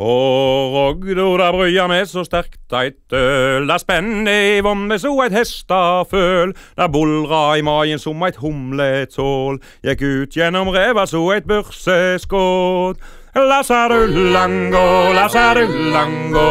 Og Rogdora brya med så sterkt eit øl, da spenne i vomne så eit hestaføl, da bullra i maien som eit humletål, gikk ut gjennom reva så eit børseskåt. Lasarullango, lasarullango,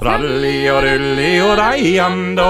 tralli og rulli og deiando.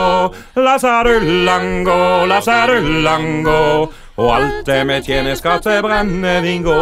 Lasarullango, lasarullango, og alt det vi tjener skal til brennevin gå.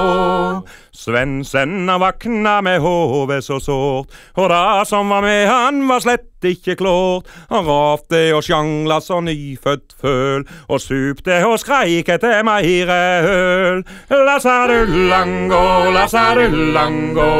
Svendsen han vakna med hodet så sårt, og det som var med han var slett ikke klart. Han rafte og sjangla så nyfødt føl, og supte og skreik etter meire øl. Lasarullango, lasarullango.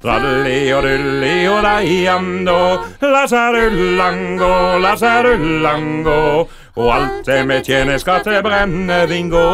Tralli og dulli og deiando, lasarullango, lasarullango. Og alt det vi tjener skal til brennevin gå.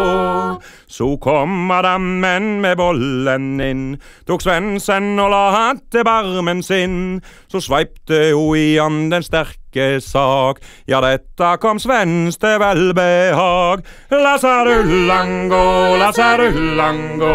Så kom madammen med bollen inn, tok Svendsen og la han til barmen sin. Så sveipte ho i han den sterke sak, ja dette kom Svens til velbehag. Lasarullango, lasarullango.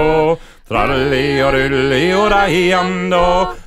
Tralli og rulli og deiando,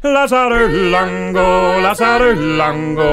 lasarullango, lasarullango.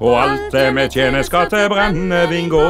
Og alt det me tjener skal til brennevin gå.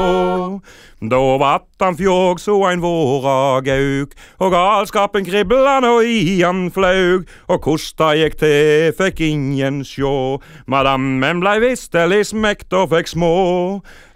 Da vatt han fjåg så ein våra gauk, og galskapen kribla nå i han flaug. Og kosta gikk til, fikk ingen sjå, madammen blei visselig smekt og fikk små.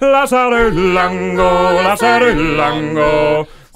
Lasarullango, lasarullango.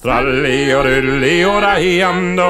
Tralli og rulli og deiando,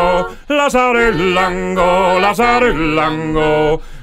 lasarullango, lasarullango.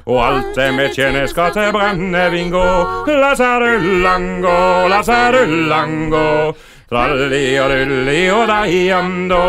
Og alt det vi tjener skal til brennevin gå. Lasarullango, lasarullango. Tralli og rulli og deiando,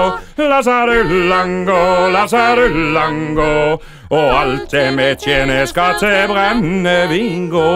lasarullango, lasarullango. Og alt det vi tjener skal til brennevin gå.